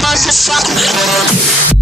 Motherfucker.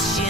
It's.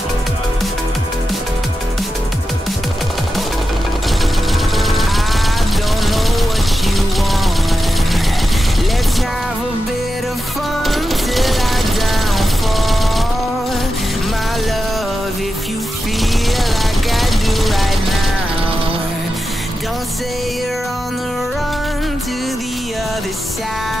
Say you're on the run to the other side.